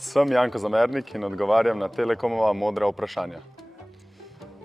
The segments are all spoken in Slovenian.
Sem Janko Zamernik in odgovarjam na Telekomova modra vprašanja.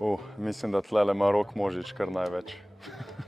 Uh, mislim, da tlele ima rok možič kar največ.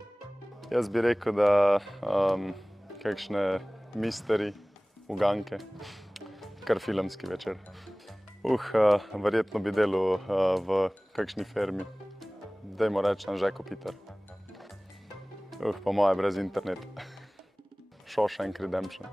Jaz bi rekel, da um, kakšne misteri, uganke, kar filmski večer. Uh, uh, verjetno bi delal uh, v kakšni fermi, dajmo reči Anžeko Peter. Uh, po moje brez interneta. Shawshank Redemption.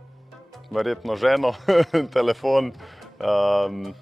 Verjetno ženo, telefon, um,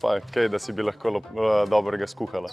pa kaj, da si bi lahko lop, uh, dobrega skuhala.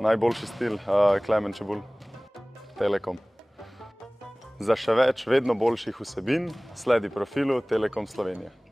Najboljši stil, uh, Klemen Čebul, Telekom. Za še več vedno boljših vsebin sledi profilu Telekom Slovenije.